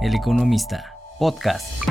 El Economista, podcast.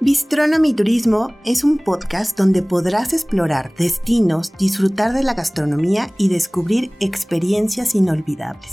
Bistronomy Turismo es un podcast donde podrás explorar destinos, disfrutar de la gastronomía y descubrir experiencias inolvidables.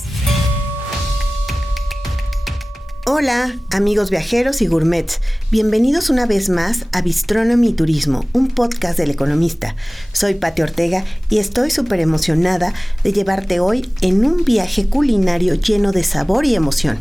Hola, amigos viajeros y gourmets. Bienvenidos una vez más a Bistronomy Turismo, un podcast del economista. Soy Pati Ortega y estoy súper emocionada de llevarte hoy en un viaje culinario lleno de sabor y emoción.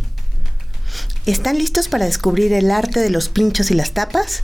¿Están listos para descubrir el arte de los pinchos y las tapas?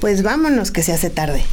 Pues vámonos que se hace tarde.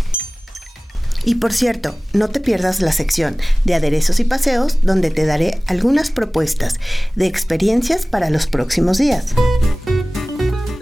Y por cierto, no te pierdas la sección de aderezos y paseos donde te daré algunas propuestas de experiencias para los próximos días.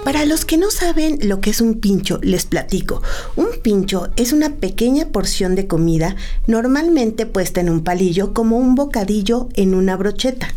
Para los que no saben lo que es un pincho, les platico. Un pincho es una pequeña porción de comida normalmente puesta en un palillo como un bocadillo en una brocheta.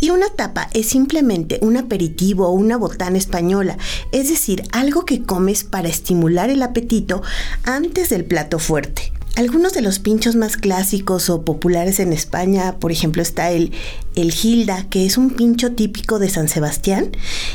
Y una tapa es simplemente un aperitivo o una botana española, es decir, algo que comes para estimular el apetito antes del plato fuerte. Algunos de los pinchos más clásicos o populares en España, por ejemplo, está el, el Gilda, que es un pincho típico de San Sebastián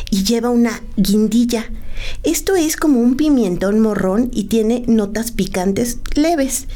y lleva una guindilla. Esto es como un pimientón morrón y tiene notas picantes leves.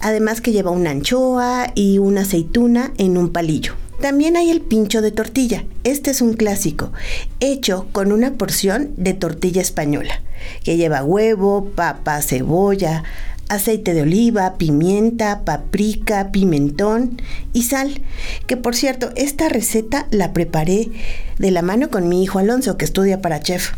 Además que lleva una anchoa y una aceituna en un palillo. También hay el pincho de tortilla. Este es un clásico, hecho con una porción de tortilla española, que lleva huevo, papa, cebolla, aceite de oliva, pimienta, paprika, pimentón y sal. Que por cierto, esta receta la preparé de la mano con mi hijo Alonso, que estudia para chef.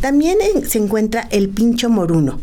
También se encuentra el pincho moruno.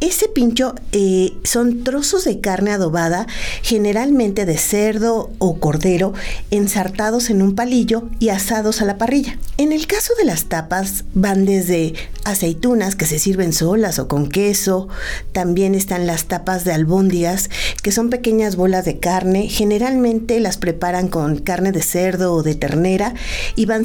Ese pincho eh, son trozos de carne adobada, generalmente de cerdo o cordero, ensartados en un palillo y asados a la parrilla. En el caso de las tapas, van desde aceitunas que se sirven solas o con queso, también están las tapas de albóndigas, que son pequeñas bolas de carne, generalmente las preparan con carne de cerdo o de ternera y van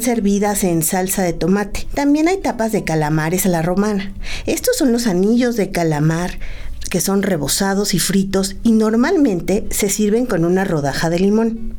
servidas en salsa de tomate. También hay tapas de calamares a la romana. Estos son los anillos de que son rebozados y fritos y normalmente se sirven con una rodaja de limón.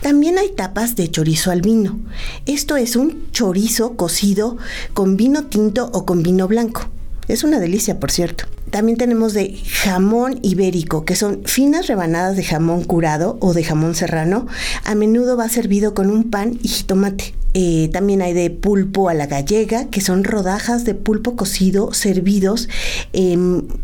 También hay tapas de chorizo al vino. Esto es un chorizo cocido con vino tinto o con vino blanco. Es una delicia, por cierto. También tenemos de jamón ibérico, que son finas rebanadas de jamón curado o de jamón serrano. A menudo va servido con un pan y jitomate. Eh, también hay de pulpo a la gallega, que son rodajas de pulpo cocido servidos em,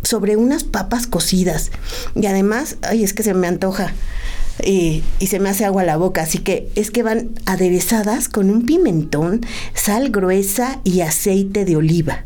sobre unas papas cocidas. Y además, ay, es que se me antoja. Eh, y se me hace agua la boca, así que es que van aderezadas con un pimentón, sal gruesa y aceite de oliva.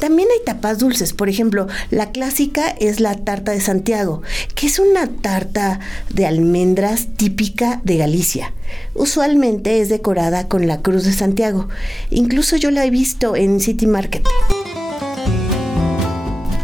También hay tapas dulces, por ejemplo, la clásica es la tarta de Santiago, que es una tarta de almendras típica de Galicia. Usualmente es decorada con la Cruz de Santiago. Incluso yo la he visto en City Market.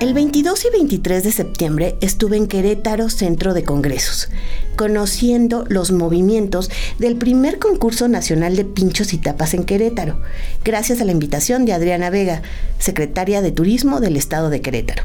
El 22 y 23 de septiembre estuve en Querétaro Centro de Congresos, conociendo los movimientos del primer concurso nacional de pinchos y tapas en Querétaro, gracias a la invitación de Adriana Vega, secretaria de Turismo del Estado de Querétaro.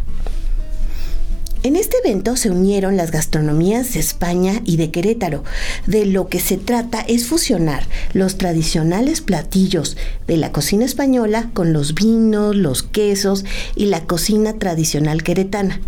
En este evento se unieron las gastronomías de España y de Querétaro. De lo que se trata es fusionar los tradicionales platillos de la cocina española con los vinos, los quesos y la cocina tradicional queretana.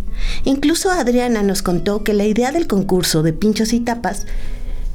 Incluso Adriana nos contó que la idea del concurso de pinchos y tapas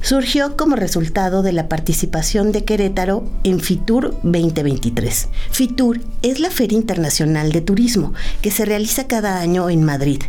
surgió como resultado de la participación de Querétaro en FITUR 2023. FITUR es la Feria Internacional de Turismo que se realiza cada año en Madrid.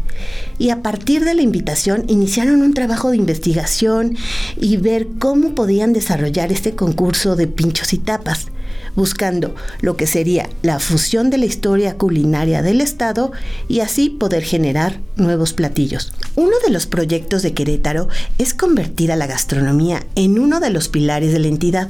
Y a partir de la invitación iniciaron un trabajo de investigación y ver cómo podían desarrollar este concurso de pinchos y tapas buscando lo que sería la fusión de la historia culinaria del Estado y así poder generar nuevos platillos. Uno de los proyectos de Querétaro es convertir a la gastronomía en uno de los pilares de la entidad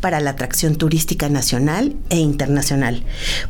para la atracción turística nacional e internacional.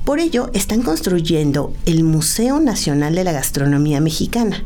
Por ello, están construyendo el Museo Nacional de la Gastronomía Mexicana,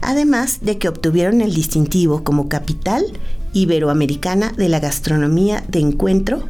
además de que obtuvieron el distintivo como capital iberoamericana de la gastronomía de encuentro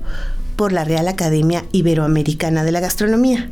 por la Real Academia Iberoamericana de la Gastronomía.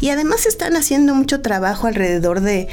Y además están haciendo mucho trabajo alrededor de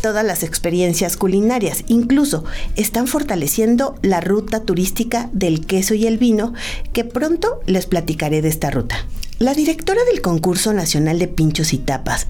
todas las experiencias culinarias. Incluso están fortaleciendo la ruta turística del queso y el vino, que pronto les platicaré de esta ruta. La directora del concurso nacional de pinchos y tapas,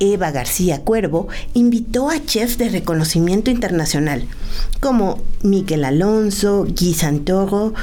Eva García Cuervo invitó a chefs de reconocimiento internacional, como Miguel Alonso, Guy Santoro,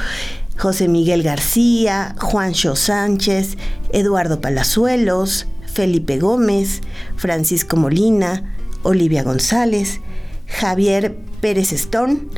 José Miguel García, Juancho Sánchez, Eduardo Palazuelos, Felipe Gómez, Francisco Molina, Olivia González, Javier Pérez Stone,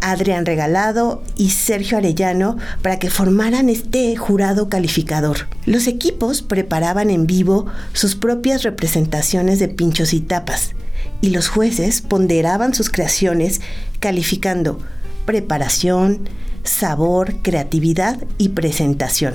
Adrián Regalado y Sergio Arellano para que formaran este jurado calificador. Los equipos preparaban en vivo sus propias representaciones de pinchos y tapas y los jueces ponderaban sus creaciones calificando preparación, sabor, creatividad y presentación.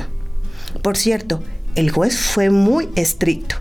Por cierto, el juez fue muy estricto.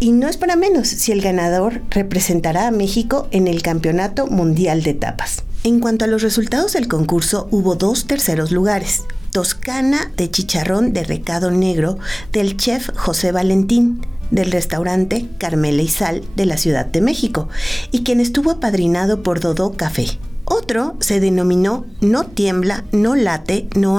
Y no es para menos si el ganador representará a México en el Campeonato Mundial de Tapas. En cuanto a los resultados del concurso, hubo dos terceros lugares. Toscana de chicharrón de recado negro del chef José Valentín del restaurante Carmela y Sal de la Ciudad de México y quien estuvo apadrinado por Dodó Café. Otro se denominó No tiembla, no late, no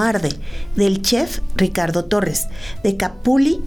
arde, del chef Ricardo Torres, de Capuli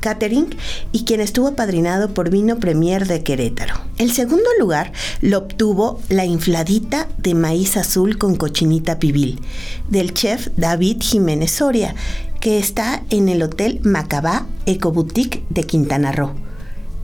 Catering y quien estuvo apadrinado por Vino Premier de Querétaro. El segundo lugar lo obtuvo la infladita de maíz azul con cochinita pibil del chef David Jiménez Soria, que está en el Hotel Macabá Eco Boutique de Quintana Roo.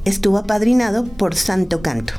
Estuvo apadrinado por Santo Canto.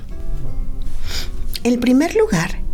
El primer lugar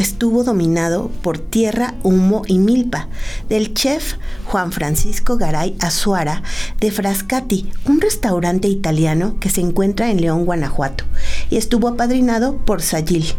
estuvo dominado por tierra, humo y milpa, del chef Juan Francisco Garay Azuara de Frascati, un restaurante italiano que se encuentra en León, Guanajuato, y estuvo apadrinado por Sayil.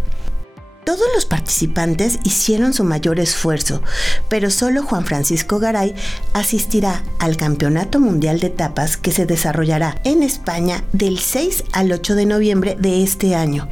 Todos los participantes hicieron su mayor esfuerzo, pero solo Juan Francisco Garay asistirá al Campeonato Mundial de Tapas que se desarrollará en España del 6 al 8 de noviembre de este año,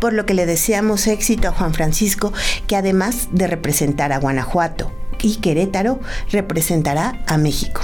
por lo que le deseamos éxito a Juan Francisco, que además de representar a Guanajuato y Querétaro, representará a México.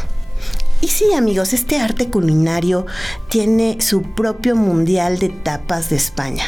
Y sí, amigos, este arte culinario tiene su propio Mundial de Tapas de España,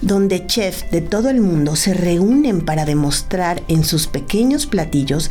donde chefs de todo el mundo se reúnen para demostrar en sus pequeños platillos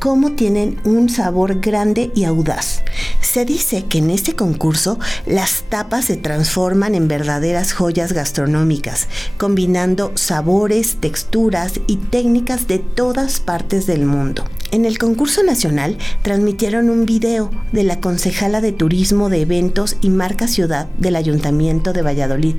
cómo tienen un sabor grande y audaz. Se dice que en este concurso las tapas se transforman en verdaderas joyas gastronómicas, combinando sabores, texturas y técnicas de todas partes del mundo. En el concurso nacional transmitieron un video de la concejala de turismo de eventos y marca ciudad del Ayuntamiento de Valladolid,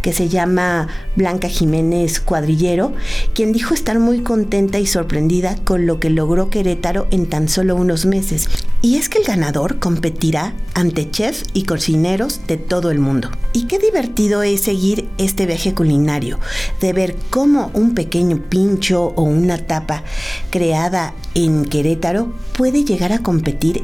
que se llama Blanca Jiménez Cuadrillero, quien dijo estar muy contenta y sorprendida con lo que logró Querétaro en tan solo unos meses. Y es que el ganador competirá ante chefs y cocineros de todo el mundo. Y qué divertido es seguir este viaje culinario, de ver cómo un pequeño pincho o una tapa creada en Querétaro puede llegar a competir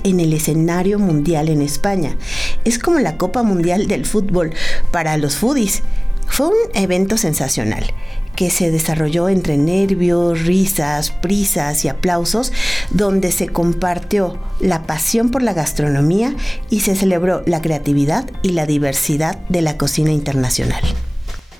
en el escenario mundial en España. Es como la Copa Mundial del Fútbol para los foodies. Fue un evento sensacional que se desarrolló entre nervios, risas, prisas y aplausos, donde se compartió la pasión por la gastronomía y se celebró la creatividad y la diversidad de la cocina internacional.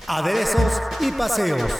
Aderezos y paseos.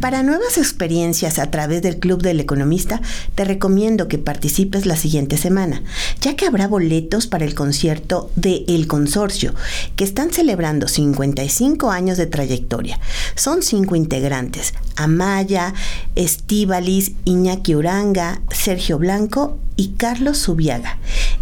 Para nuevas experiencias a través del Club del Economista, te recomiendo que participes la siguiente semana, ya que habrá boletos para el concierto de El Consorcio, que están celebrando 55 años de trayectoria. Son cinco integrantes, Amaya, Estivalis, Iñaki Uranga, Sergio Blanco y Carlos Subiaga.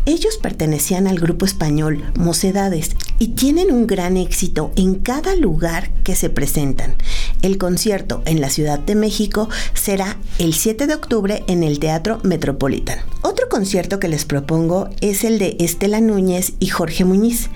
Ellos pertenecían al grupo español Mocedades y tienen un gran éxito en cada lugar que se presentan. El concierto en la Ciudad de México será el 7 de octubre en el Teatro Metropolitan. Otro concierto que les propongo es el de Estela Núñez y Jorge Muñiz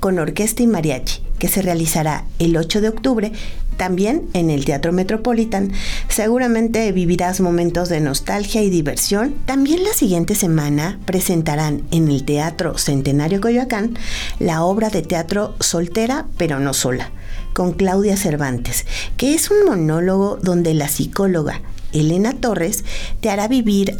con orquesta y mariachi, que se realizará el 8 de octubre también en el Teatro Metropolitan. Seguramente vivirás momentos de nostalgia y diversión. También la siguiente semana presentarán en el Teatro Centenario Coyoacán la obra de teatro Soltera pero no sola con Claudia Cervantes, que es un monólogo donde la psicóloga Elena Torres, te hará vivir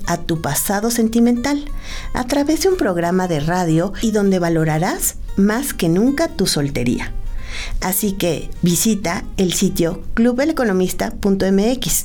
a tu pasado sentimental a través de un programa de radio y donde valorarás más que nunca tu soltería. Así que visita el sitio clubeleconomista.mx.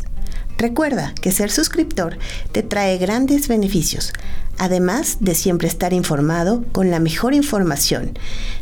Recuerda que ser suscriptor te trae grandes beneficios, además de siempre estar informado con la mejor información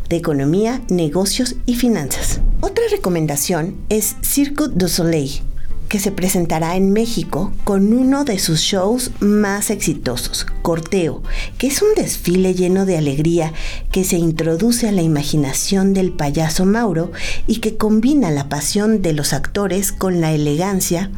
de economía, negocios y finanzas. Otra recomendación es Circuit du Soleil, que se presentará en México con uno de sus shows más exitosos, Corteo, que es un desfile lleno de alegría que se introduce a la imaginación del payaso Mauro y que combina la pasión de los actores con la elegancia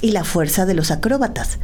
y la fuerza de los acróbatas,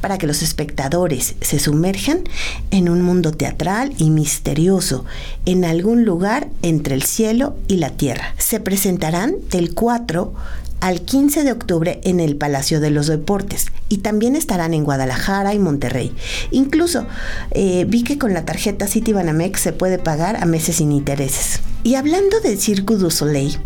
para que los espectadores se sumerjan en un mundo teatral y misterioso, en algún lugar entre el cielo y la tierra. Se presentarán del 4 al 15 de octubre en el Palacio de los Deportes y también estarán en Guadalajara y Monterrey. Incluso eh, vi que con la tarjeta Citibanamex se puede pagar a meses sin intereses. Y hablando de Cirque du Soleil,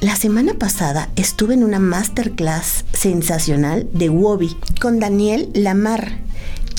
la semana pasada estuve en una masterclass sensacional de Wobby con Daniel Lamar,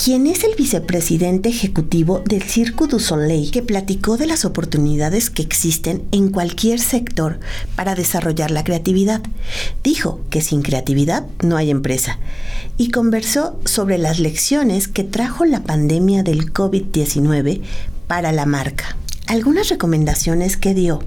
quien es el vicepresidente ejecutivo del Cirque du Soleil, que platicó de las oportunidades que existen en cualquier sector para desarrollar la creatividad. Dijo que sin creatividad no hay empresa y conversó sobre las lecciones que trajo la pandemia del COVID-19 para la marca. Algunas recomendaciones que dio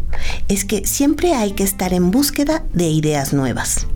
es que siempre hay que estar en búsqueda de ideas nuevas.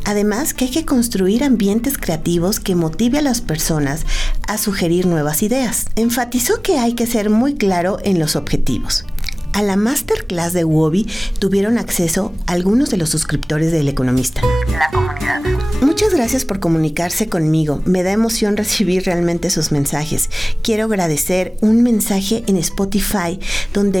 Además, que hay que construir ambientes creativos que motive a las personas a sugerir nuevas ideas. Enfatizó que hay que ser muy claro en los objetivos. A la masterclass de Wobby tuvieron acceso algunos de los suscriptores del Economista. La comunidad. Muchas gracias por comunicarse conmigo. Me da emoción recibir realmente sus mensajes. Quiero agradecer un mensaje en Spotify donde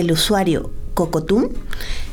el usuario Cocotún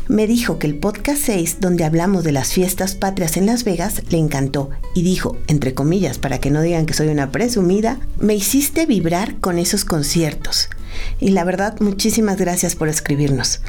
me dijo que el podcast 6, donde hablamos de las fiestas patrias en Las Vegas, le encantó y dijo, entre comillas, para que no digan que soy una presumida, me hiciste vibrar con esos conciertos. Y la verdad, muchísimas gracias por escribirnos.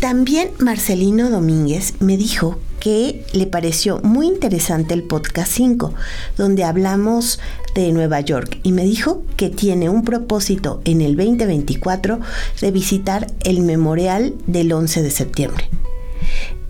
También Marcelino Domínguez me dijo que le pareció muy interesante el podcast 5, donde hablamos de Nueva York, y me dijo que tiene un propósito en el 2024 de visitar el memorial del 11 de septiembre.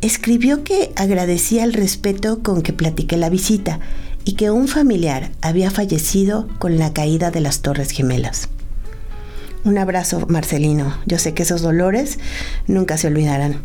Escribió que agradecía el respeto con que platiqué la visita y que un familiar había fallecido con la caída de las Torres Gemelas. Un abrazo, Marcelino. Yo sé que esos dolores nunca se olvidarán.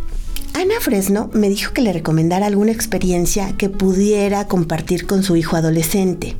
Ana Fresno me dijo que le recomendara alguna experiencia que pudiera compartir con su hijo adolescente.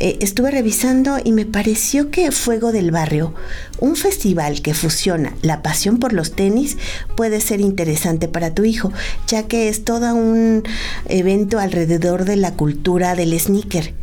Eh, estuve revisando y me pareció que Fuego del Barrio, un festival que fusiona la pasión por los tenis, puede ser interesante para tu hijo, ya que es todo un evento alrededor de la cultura del sneaker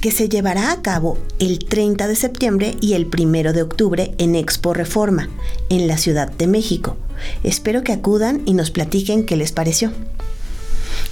que se llevará a cabo el 30 de septiembre y el 1 de octubre en Expo Reforma, en la Ciudad de México. Espero que acudan y nos platiquen qué les pareció.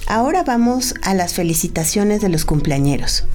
Ahora vamos a las felicitaciones de los cumpleañeros.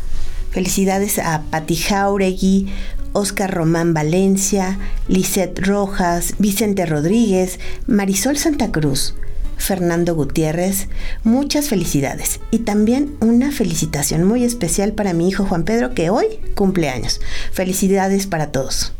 Felicidades a Pati Jauregui, Oscar Román Valencia, Lisette Rojas, Vicente Rodríguez, Marisol Santa Cruz, Fernando Gutiérrez, muchas felicidades y también una felicitación muy especial para mi hijo Juan Pedro que hoy cumple años. Felicidades para todos.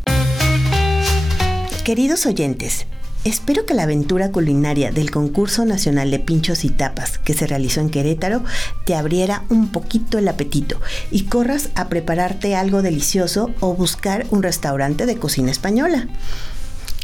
Queridos oyentes, Espero que la aventura culinaria del concurso nacional de pinchos y tapas que se realizó en Querétaro te abriera un poquito el apetito y corras a prepararte algo delicioso o buscar un restaurante de cocina española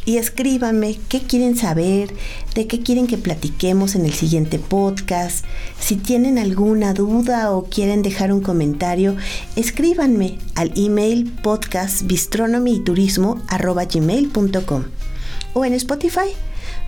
y escríbanme qué quieren saber, de qué quieren que platiquemos en el siguiente podcast. Si tienen alguna duda o quieren dejar un comentario, escríbanme al email podcastbistronomyturismo.com o en Spotify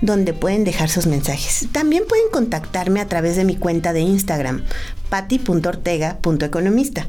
donde pueden dejar sus mensajes. También pueden contactarme a través de mi cuenta de Instagram, pati.ortega.economista.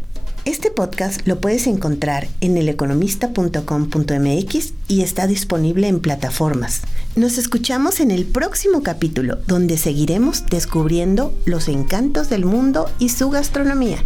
Este podcast lo puedes encontrar en eleconomista.com.mx y está disponible en plataformas. Nos escuchamos en el próximo capítulo, donde seguiremos descubriendo los encantos del mundo y su gastronomía.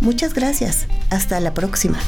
Muchas gracias. Hasta la próxima.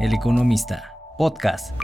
El Economista, podcast.